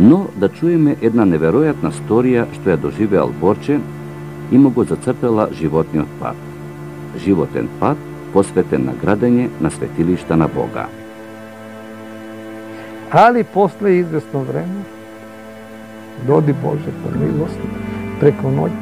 Но да чуеме една неверојатна сторија што ја доживеал Борче и му го зацртала животниот пат. Животен пат посветен на градење на светилишта на Бога. Али после известно време доди Божјата милост преко ноќ,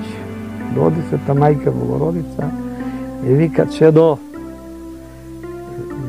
доди Света Мајка Богородица и вика Чедо,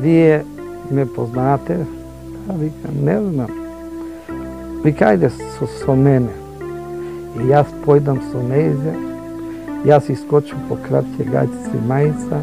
вие ме познаате? А вика, не знам. Вика, ајде со, со мене. И јас појдам со нејзе, јас искочу по кратки гајци мајца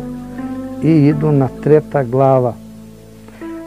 и иду на трета глава.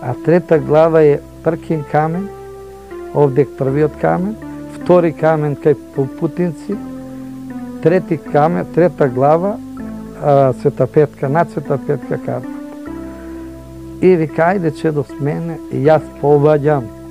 А трета глава е пркин камен, овде е првиот камен, втори камен кај Путинци, трети камен, трета глава, а, Света Петка, над Света Петка карта. И вика, ајде че до мене, и јас поваѓам.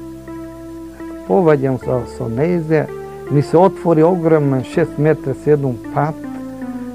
Поваѓам со, со нејзе, ми се отвори огромен 6 метра 7 пат,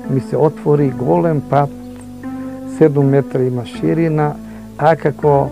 ми се отвори голем пат, 7 метра има ширина, а како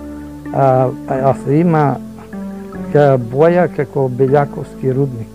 а, а, а има боја како Белјаковски рудник.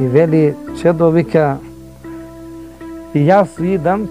И вели, Чедо вика, и јас идам,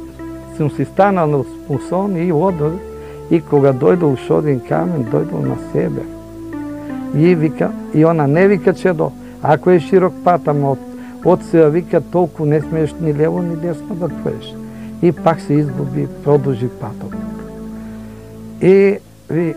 сум си станал на спусон и одор, и кога дојдов шодин камен, дојдов на себе. И вика, и она не вика Чедо, ако е широк пат, ама од, од се вика, толку не смееш ни лево, ни десно да твоеш. И пак се изгуби, продолжи патот. И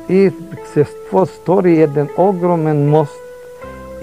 и се стори еден огромен мост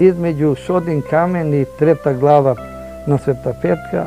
измеѓу Шодин камен и трета глава на Света Петка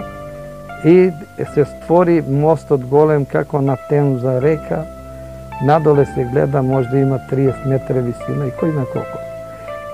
и се створи мостот голем како на Темза река. Надоле се гледа, може да има 30 метра висина и кој на колку.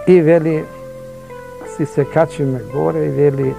И вели, си се качиме горе и вели,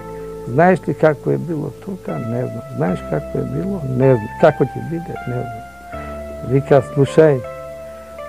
знаеш ли како е било тука? Не знам. Знаеш како е било? Не знам. Како ќе биде? Не знам. Вика, слушај,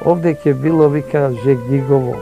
Овде ќе било, вика, Жегдигово.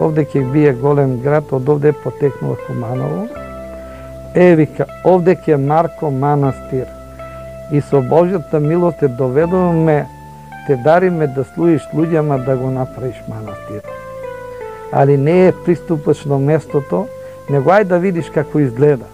Овде ќе бие голем град, од овде потекнува Куманово. Е, вика, овде ќе Марко манастир. И со Божјата милост те доведуваме, те дариме да служиш луѓама да го направиш манастир. Али не е приступачно местото, него ај да видиш како изгледа.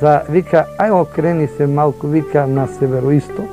За, вика, ај окрени се малку, вика, на североисток.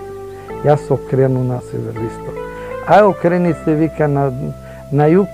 Јас окрену на североисток ај окрени се вика на, на југ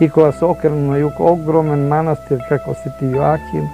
и кога се окрену на југ огромен манастир како Сети Јоаким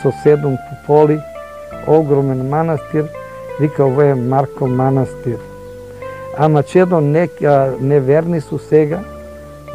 со седум куполи, огромен манастир, вика ова е Марко манастир. Ама чедо не, неверни су сега,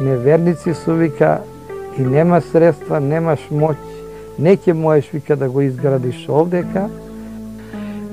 неверници су вика и нема средства, немаш моќ, не ќе можеш вика да го изградиш овдека.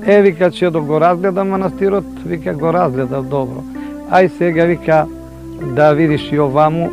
Е, вика, че да го разгледа манастирот, вика, го разгледав добро ај сега вика да видиш и оваму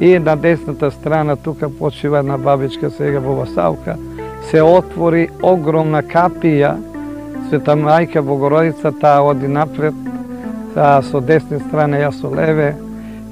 и на десната страна тука почива на бабичка сега во Васавка се отвори огромна капија Света Мајка Богородица таа оди напред а, со десни страна јас со леве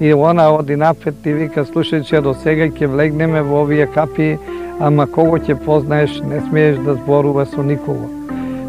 и она оди напред и вика слушај че до сега ќе влегнеме во овие капи ама кого ќе познаеш не смееш да зборува со никого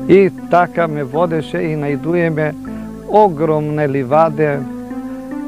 и така ме водеше и најдуеме огромне ливаде,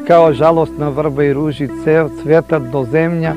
као жалостна врба и ружи цел, цветат до земја,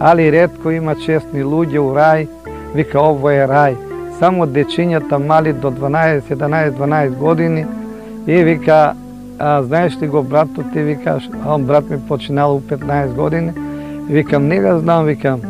али редко има честни луѓе у рај, вика ово е рај. Само дечињата мали до 12, 11, 12 години. И вика, а, знаеш ли го братот ти, викаш? а он брат ми починал у 15 години, викам, не га знам, викам,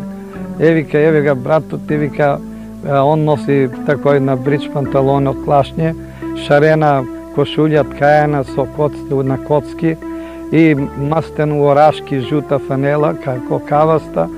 е, вика, еве га братот ти, вика, он носи такој на брич панталон од клашње, шарена кошуља, ткаена со коц, на коцки и мастен у орашки жута фанела како каваста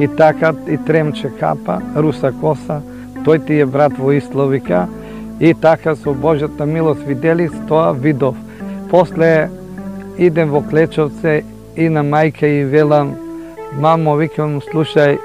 и така и тремче капа, руса коса, тој ти е брат во Исловика и така со Божјата милост видели тоа видов. После идем во Клечовце и на мајка и велам, мамо, викам, слушај,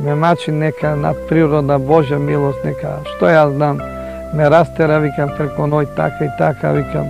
ме мачи нека надприродна Божја милост, нека, што ја знам, ме растера, викам, преко ној така и така, викам,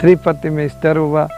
три пати ме истерува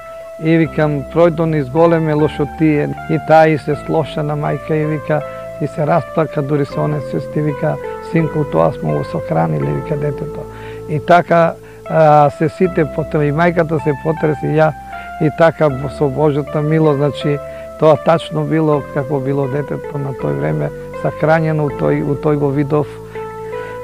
и викам, пројдо низ големе лошотие и таа и се слоша на мајка и вика, и се расплака, дури се оне сести, вика, синко, тоа смо го сохранили, вика, детето. И така а, се сите потреби, и мајката се потреси, ја, и така со Божјата мило, значи, Тоа тачно било како било детето на тој време, сахранено у тој, у тој го видов.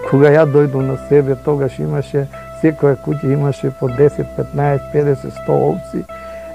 Кога ја дојдов на себе, тогаш имаше, секоја куќа имаше по 10, 15, 50, 100 овци.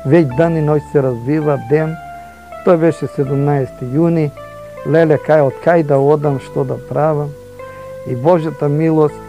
Веќе дан и ноќ се развива ден. Тоа беше 17 јуни. Леле, кај од кај да одам, што да правам. И Божјата милост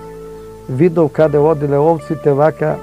видов каде одиле овците, вака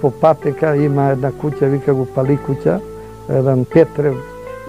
по патека има една куќа, вика го Пали куќа, еден Петрев,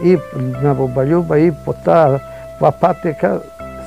и на Бобалјуба, и по таа па патека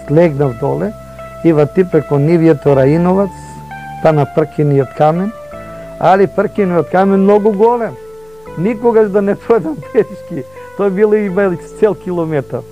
слегнав доле, и во ти преко нивието Раиновац, па на пркиниот камен, али пркиниот камен многу голем. Никогаш да не пројдам пешки. тоа било и цел километар.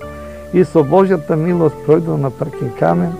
И со Божјата милост пројдов на пркин камен,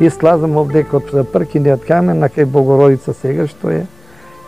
и слазам овде код пркиниот камен, на кај Богородица сега што е,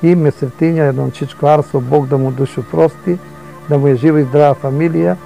и ме сретиња еден чичко Арсо, Бог да му душу прости, да му е жива и здрава фамилија,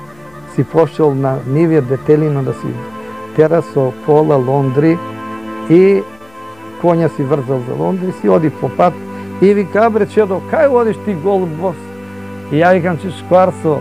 си пошел на нивија детелина да си тера со пола Лондри и коња си врзал за Лондри, си оди по пат и вика, бре, чедо, кај одиш ти гол бос? И ја викам, чичко Арсо,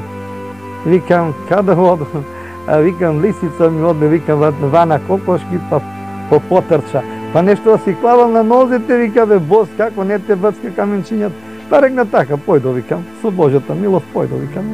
викам, каде одам? А викам, лисица ми оде, викам, вана кокошки, па по потрча. Па нешто да си клавал на нозите, вика бе бос, како не те бацка каменчињата. Па рекна така, појдо викам, со Божјата милост појдо викам.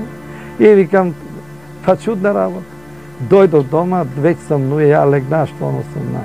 И викам, па чудна работа. Дојдов дома, веќе сам нуе, ја легнаш, оно сум на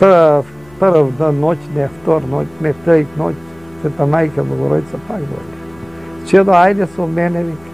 прв, прв да ноќ, не втор ноќ, не трет ноќ, Света мајка Богородица пак дојде. Чедо, да, ајде со мене, вика.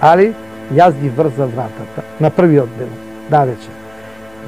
Али, јас ги врза вратата на првиот ден, да вечер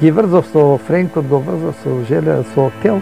ги врзав со Френкот, го врзав со желе, со кел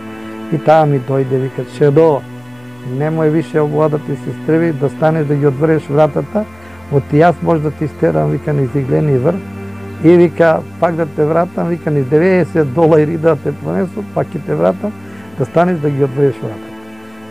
и таа ми дојде, вика, Чедо, немој више овоа да ти се стреви, да станеш да ги одвреш вратата, оти јас може да ти стерам, вика, низ иглени врв, и вика, пак да те вратам, вика, низ 90 долари да те понесу, пак ќе те вратам, да станеш да ги одвреш вратата.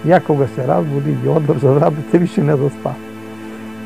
Ја кога се разбуди, ги одврза вратата, више не заспа.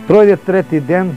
Пројде трети ден,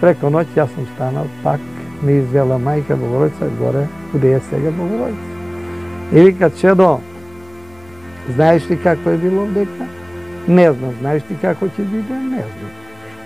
преко ноќ јас сум станал, пак ми извела мајка Богородица горе, куде е сега Богородица. И вика, Чедо, знаеш ли како е било дека? Не знам, знаеш ли како ќе биде? Не знам.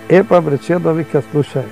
Е, па бре, Чедо, вика, слушај,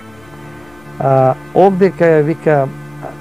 а, овдека е, вика,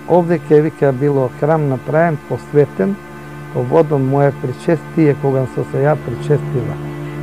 овдека е, вика, било храм направен, посветен, водом моја причестие, кога со се ја причестила.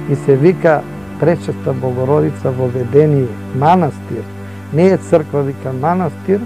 И се вика Пречеста Богородица во ведение, манастир, не е црква, вика манастир,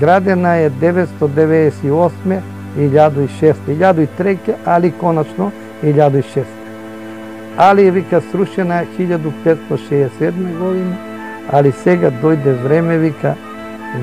градена е 998 1006, 1003, али конечно 1006. Али вика срушена 1567 година, али сега дојде време, вика,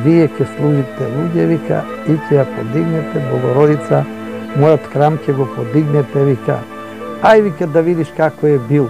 вие ќе служите луѓе, вика, и ќе ја подигнете Богородица, мојот храм ќе го подигнете, вика. Ај, вика, да видиш како е бил.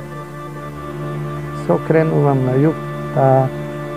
Се окренувам на југ, таа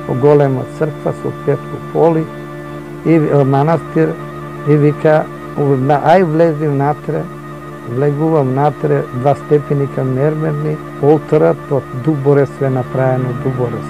голема црква со пет куполи и манастир и вика ај влези внатре влегувам натре два степеника мермерни олтарот од дуборе све направено дуборес.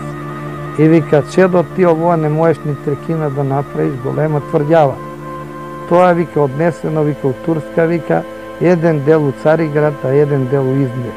И вика чедо ти овоа не можеш ни трекина да направиш? Голема тврдјава. Тоа вика однесено вика од Турска вика еден дел у Цариград а еден дел у Измир.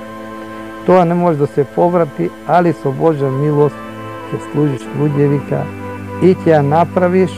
Тоа не може да се поврати али со Божја милост ќе служиш луѓе, вика, и ќе ја направиш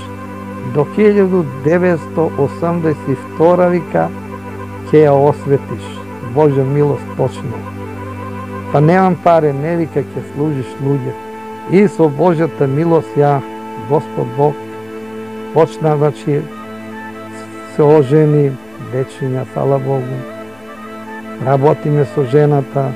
до 1982 вика, ќе ја осветиш. Божја милост почна. Па немам пари не вика, ќе служиш луѓе. И со Божјата милост ја, Господ Бог, почна, значи, се ожени, вечиња, фала Богу. Работиме со жената,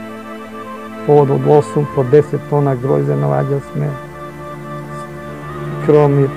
од 8 по 10 тона гројзе наваѓа сме. Кромит,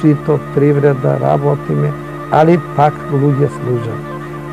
жито, привреда, работиме, али пак луѓе служам.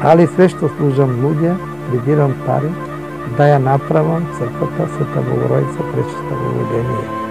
Али све што служам луѓе, прибирам пари, да ја направам црквата Света Богородица пречиста Богородение.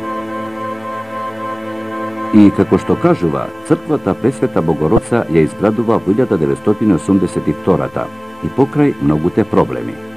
И како што кажува, црквата Пресвета Богородица ја изградува во 1982 и покрај многуте проблеми.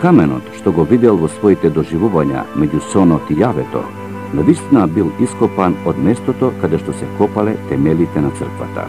Каменот што го видел во своите доживувања меѓу сонот и јавето, навистина бил ископан од местото каде што се копале темелите на црквата.